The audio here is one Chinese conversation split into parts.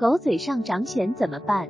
狗嘴上长癣怎么办？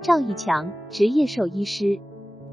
赵一强，职业兽医师。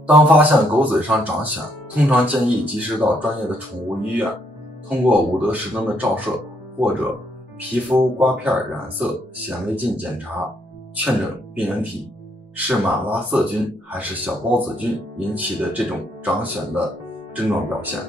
当发现狗嘴上长癣，通常建议及时到专业的宠物医院，通过五德石灯的照射或者皮肤刮片染色显微镜检查，确诊病原体是马拉色菌还是小孢子菌引起的这种长癣的症状表现，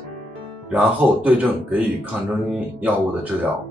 然后对症给予抗真菌药物的治疗。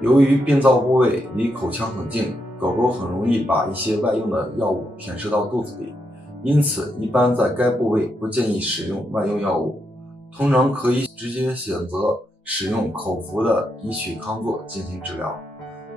由于病灶部位离口腔很近，狗狗很容易把一些外用的药物舔食到肚子里，因此一般在该部位不建议使用外用药物，通常可以直接选择使用口服的乙曲康唑进行治疗。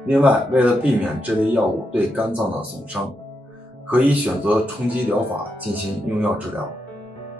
另外，为了避免这类药物对肝脏的损伤，可以选择冲击疗法进行用药治疗。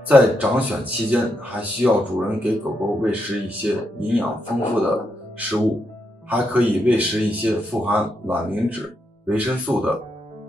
在长癣期间，还需要主人给狗狗喂食一些营养丰富的食物。还可以喂食一些富含卵磷脂、维生素的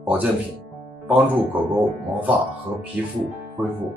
保健品，帮助狗狗毛发和皮肤恢复。